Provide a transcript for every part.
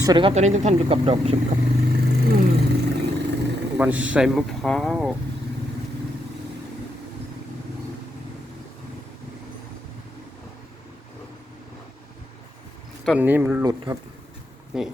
สวัสดีครับตอนนี้ทุกท่านอยู่กับดอกเข็มครับอืมวันใส่มะพร้าวต้นนี้มันหลุดครับ นี่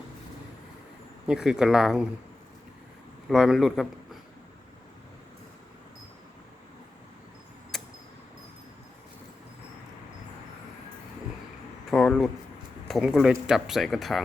นี่คือกะลาของมันรอยมันหลุดครับ พอหลุด ผมก็เลยจับใส่กระถาง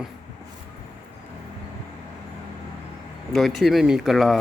โดยที่ไม่มีกะลา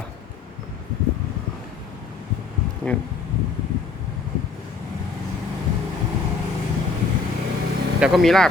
แต่ก็มีราก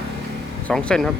สองเส้นครับ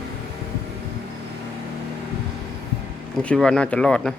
ผมคิดว่าน่าจะรอดนะ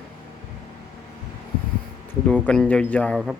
ดูกันยาวๆครับ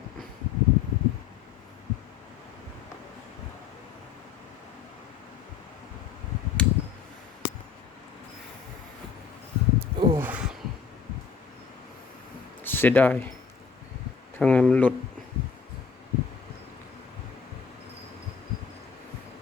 สียดายถ้าไงมันหลุด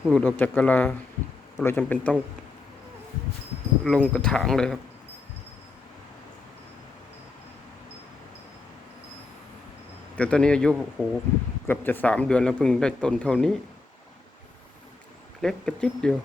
หลุดออกจากกะลา เราจำเป็นต้องลงกระถางเลยครับแต่ตอนนี้อายุโอ้โหเกือบจะสามเดือนแล้วเพิ่งได้ต้นเท่านี้ เล็กกระจิบเดียว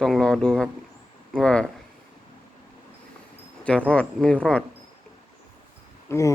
ต้องรอดูครับว่า จะรอดไม่รอดนี่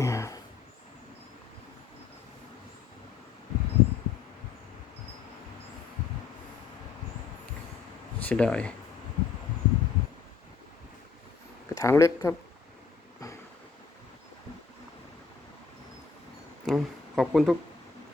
เสียดายกระถางเล็กครับขอบคุณทุก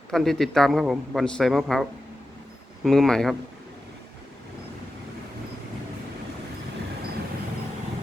ท่านที่ติดตามครับผมบอนไซมะพร้าวมือใหม่ครับ